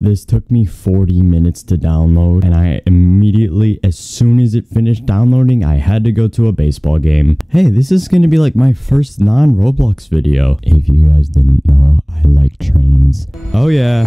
This took me 40 minutes to download, and I immediately, as soon as it finished downloading, I had to go to a baseball game. Hey, this is gonna be like my first non-Roblox video. If you guys didn't know, I like trains. Oh yeah,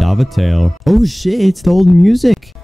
Dovetail. Oh shit, it's the old music.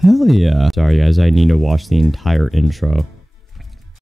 Hell yeah. Sorry guys, I need to watch the entire intro.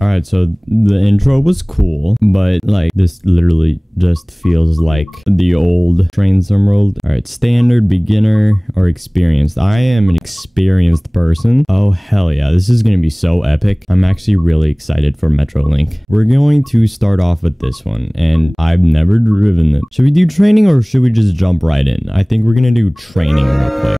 Alright, so the intro was cool, but like this literally just feels like the old Train Sim World. Alright, standard, beginner, or experienced. I am an experienced person. Oh hell yeah, this is gonna be so epic. I'm actually really excited for Metrolink. We're going to start off with this one, and I've never driven it. Should we do training or should we just jump right in? I think we're gonna do training real quick.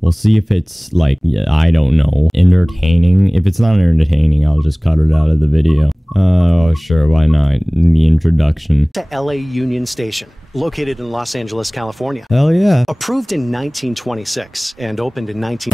We'll see if it's like, yeah, I don't know, entertaining. If it's not entertaining, I'll just cut it out of the video. Oh, sure, why not? The introduction. to LA Union Station, located in Los Angeles, California. Hell yeah. Approved in 1926 and opened in 19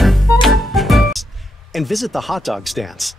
and visit the hot dog stands.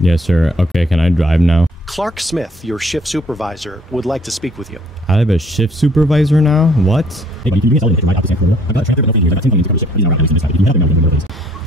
Yes, sir. Okay, can I drive now? Clark Smith, your shift supervisor, would like to speak with you. I have a shift supervisor now? What?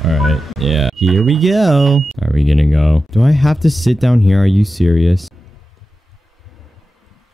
Alright, yeah. Here we go. Are we gonna go? Do I have to sit down here? Are you serious?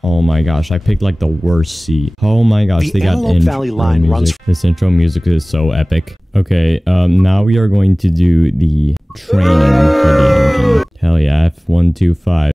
Oh my gosh, I picked like the worst seat. Oh my gosh, The they got Antelope intro Valley line music. runs- This intro music is so epic. Okay, um, now we are going to do the training for the engine. Hell yeah, F125.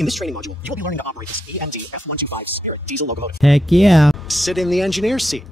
In this training module, you will be learning to operate this EMD F125 Spirit diesel locomotive. Heck yeah, Sit in the engineer's seat.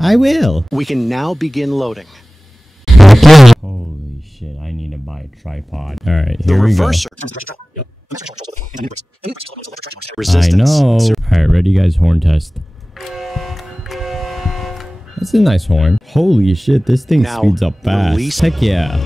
I will. We can now begin loading. Holy shit, I need to buy a tripod. Alright, The here we go. reverser. I I know. Alright, ready guys, horn test. That's a nice horn. Holy shit, this thing Now, speeds up fast. release- Heck yeah.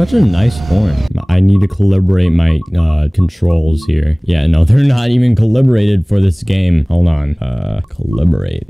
Such a nice horn. I need to calibrate my uh, controls here. Yeah, no, they're not even calibrated for this game. Hold on. Uh, calibrate.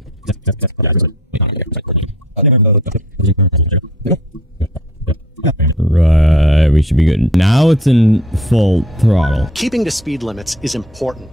Right, we should be good. Now it's in full throttle. Keeping to speed limits is important.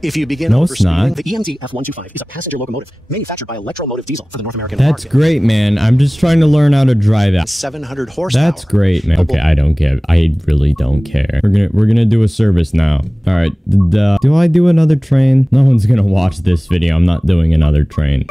If you begin No, it's not. the EMD F125 is a passenger locomotive manufactured by Electromotive Diesel for the North American That's market. great, man. I'm just trying to learn how to drive that. 700 horsepower. That's great, man. Okay, I don't care. I really don't care. We're gonna we're gonna do a service now. All right. Duh. Do I do another train? No one's gonna watch this video. I'm not doing another train.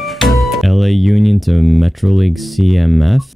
LA Union to Metrolink CMF.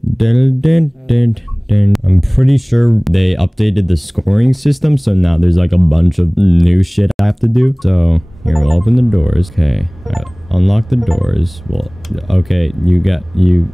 I'm pretty sure they updated the scoring system, so now there's like a bunch of new shit I have to do. So here, we'll open the doors. Okay, right, unlock the doors. Well, okay, you got you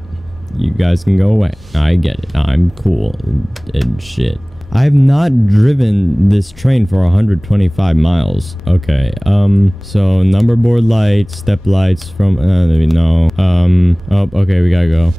you guys can go away. I get it. I'm cool and, and shit. I've not driven this train for 125 miles. Okay, um, so number board lights, step lights from, uh, no, um, oh, okay, we gotta go.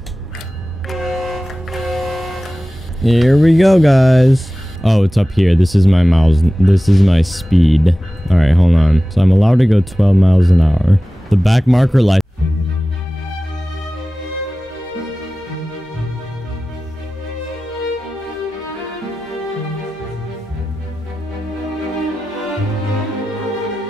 Here we go, guys. Oh, it's up here. This is my miles. This is my speed. All right, hold on. So I'm allowed to go 12 miles an hour. The back marker light.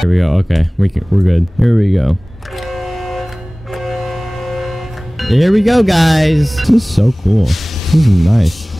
Here we go. Okay, we can, we're good. Here we go. Here we go, guys. This is so cool. This is nice.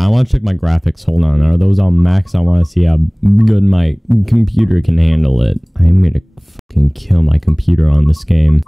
I want to check my graphics. Hold on. Are those on max? I want to see how good my computer can handle it. I'm going to fucking kill my computer on this game.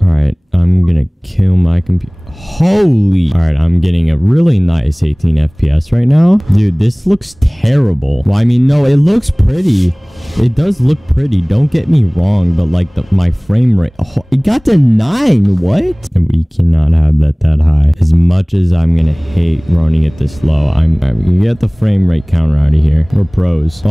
Alright, I'm gonna kill my computer. Holy! Alright, I'm getting a really nice 18 FPS right now. Dude, this looks terrible. Well, I mean, no, it looks pretty. It does look pretty, don't get me wrong, but like the, my frame rate, oh, it got to 9, what? And we cannot have that that high. As much as I'm gonna hate running it this low, I'm, gonna get the frame rate counter out of here. We're pros. Oh,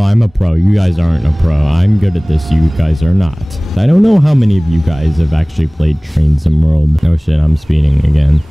I'm a pro, you guys aren't a pro. I'm good at this, you guys are not. I don't know how many of you guys have actually played Train Sim World. Oh shit, I'm speeding again.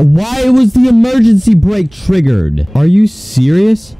Why was the emergency brake triggered? Are you serious?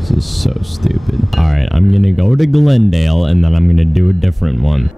This is so stupid. Alright, I'm gonna go to Glendale and then I'm gonna do a different one.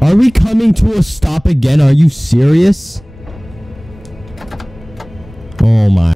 Are we coming to a stop again? Are you serious? Oh my.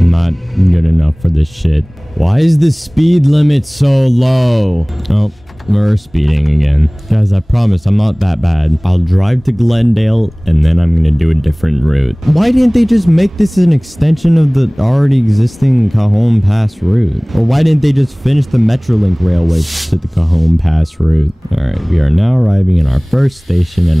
Not good enough for this shit. Why is the speed limit so low? Oh, we're speeding again. Guys, I promise I'm not that bad. I'll drive to Glendale and then I'm gonna do a different route. Why didn't they just make this an extension of the already existing Cajon Pass route? Or why didn't they just finish the Metrolink railway to the Cajon Pass route? Alright, we are now arriving in our first station and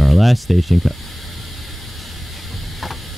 our last station.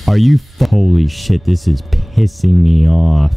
Are you holy shit, this is pissing me off.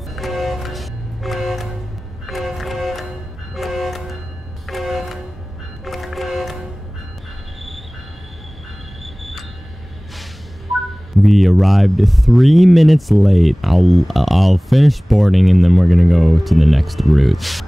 We arrived three minutes late. I'll I'll finish boarding and then we're gonna go to the next route.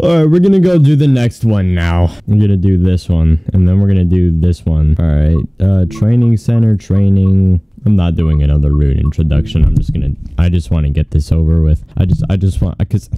Alright, we're gonna go do the next one now. We're gonna do this one, and then we're gonna do this one. Alright, uh, training center, training. I'm not doing another rude introduction. I'm just gonna, I just want to get this over with. I just, I just want, cause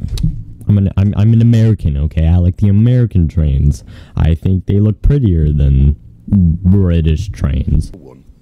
I'm an, I'm, I'm an American, okay? I like the American trains. I think they look prettier than British trains.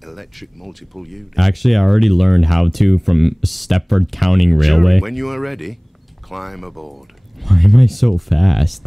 Electric multiple unit. Actually, I already learned how to from Stepford County Railway. When you are ready, climb aboard. Why am I so fast?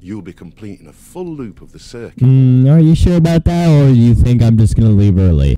You'll be completing a full loop of the circuit. Mm, are you sure about that, or do you think I'm just gonna leave early?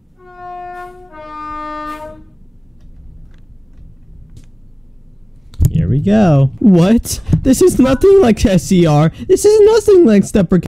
Here we go. What? This is nothing like SCR. This is nothing like Stepford.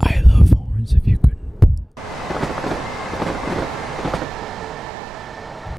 I love horns if you couldn't.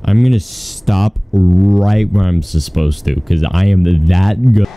I'm gonna stop right where I'm supposed to because I am that good.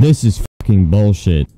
This is fucking bullshit.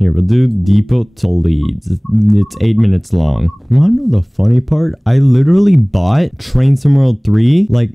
Here, we'll do Depot to Leeds. It's eight minutes long. You wanna know the funny part? I literally bought Train Sim World 3 like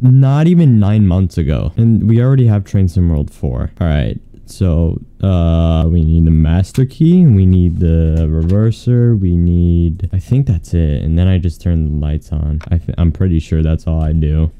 not even nine months ago. And we already have Train Sim World 4. Alright, so uh we need the master key, we need the reverser, we need I think that's it. And then I just turn the lights on. I I'm pretty sure that's all I do.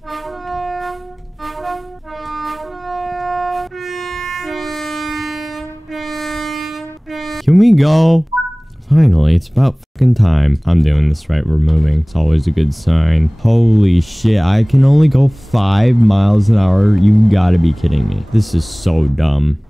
Can we go? Finally, it's about fucking time. I'm doing this right, we're moving. It's always a good sign. Holy shit, I can only go five miles an hour. You gotta be kidding me. This is so dumb.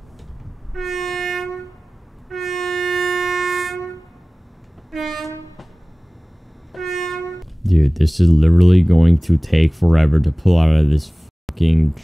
Dude, this is literally going to take forever to pull out of this fucking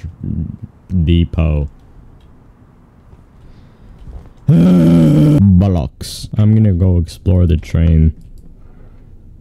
depot. Bullocks. I'm gonna go explore the train.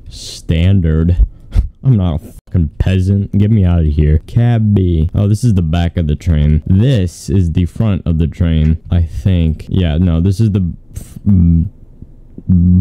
Standard. I'm not a fucking peasant. Get me out of here. Cab B. Oh, this is the back of the train. This is the front of the train, I think. Yeah, no, this is the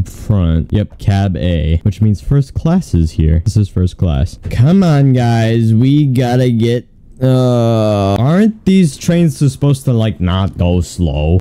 front. Yep, cab A, which means first class is here. This is first class. Come on, guys. We gotta get... Uh, aren't these trains supposed to, like, not go slow?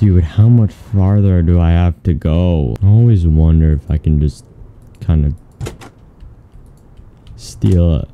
Dude, how much farther do I have to go? I always wonder if I can just kind of steal it.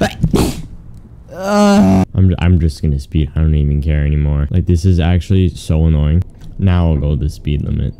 I'm, I'm just gonna speed. I don't even care anymore. Like, this is actually so annoying. Now I'll go the speed limit.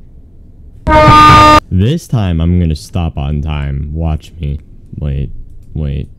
This time I'm gonna stop on time. Watch me. Wait, wait.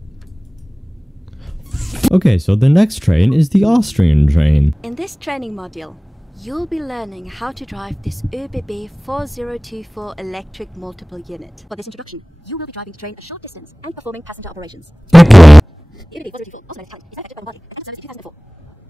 Okay, so the next train is the Austrian train. In this training module, you'll be learning how to drive this ÖBB 4024 electric multiple unit. For this introduction, you will be driving the train a short distance and performing passenger operations. The ÖBB 4024, also known as is manufactured by Bombardier and service 2004.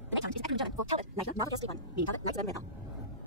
The next is acronym German for Talent, Leiter, Marke des T1, meaning Talent, Leiter, Leiter.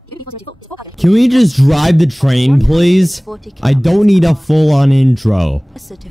The ÖBB 4024 is four-carriage. Can we just drive the train, please? I don't need a full-on intro.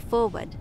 Forward.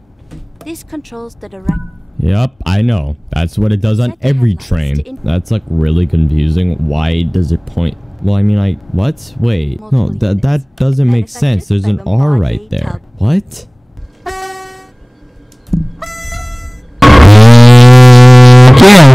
This controls the direct Yep, I know. That's what it does on every train. That's like really confusing. Why does it point? Well, I mean, I what? Wait, no, that that doesn't make sense. There's an R right there. What?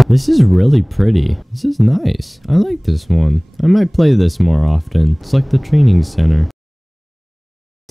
This is really pretty. This is nice. I like this one. I might play this more often. It's like the training center.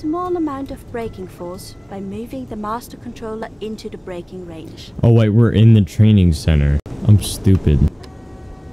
Small amount of braking force by moving the master controller into the braking range. Oh wait, we're in the training center. I'm stupid.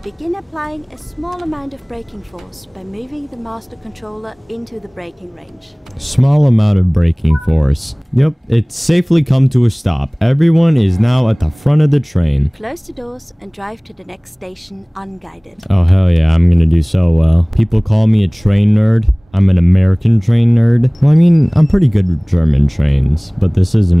Begin applying a small amount of braking force by moving the master controller into the braking range. Small amount of braking force. Yep, it's safely come to a stop. Everyone is now at the front of the train. Close the doors and drive to the next station unguided. Oh hell yeah, I'm gonna do so well. People call me a train nerd. I'm an American train nerd. Well, I mean, I'm pretty good with German trains, but this is an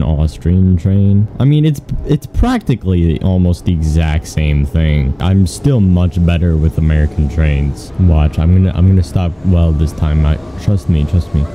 Austrian train. I mean, it's it's practically almost the exact same thing. I'm still much better with American trains. Watch, I'm gonna I'm gonna stop well this time. I trust me, trust me.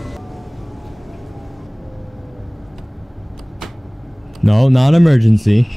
No, not emergency.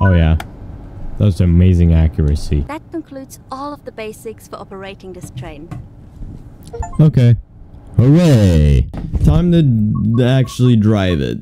Oh yeah. That was amazing accuracy. That concludes all of the basics for operating this train. Okay. Hooray! Time to actually drive it.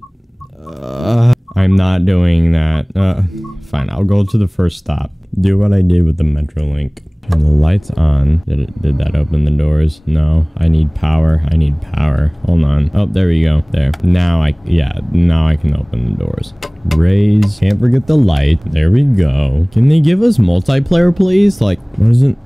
Uh, I'm not doing that. Uh, fine, I'll go to the first stop. Do what I did with the Metrolink. And the lights on. Did it, did that open the doors? No. I need power. I need power. Hold on. Oh, there we go. There. Now I, yeah, now I can open the doors. Raise. Can't forget the light. There we go. Can they give us multiplayer, please? Like, what is it?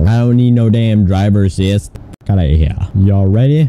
I don't need no damn driver assist. Get out of here. Y'all ready?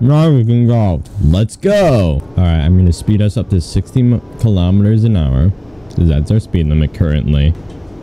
Now we can go. Let's go. All right, I'm gonna speed us up to 60 kilometers an hour. Cause that's our speed limit currently.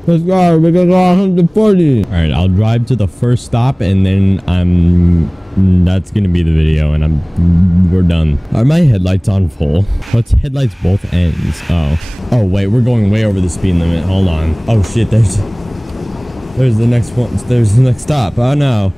Let's go. We can go 140. All right, I'll drive to the first stop, and then I'm. That's gonna be the video, and I'm. We're done. Are my headlights on full? What's headlights both ends? Oh. Oh wait, we're going way over the speed limit. Hold on. Oh shit, there's. There's the next one. There's the next stop. Oh no.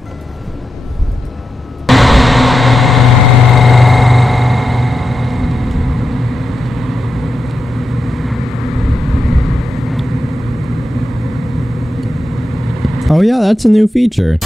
Oh yeah, that's a new feature.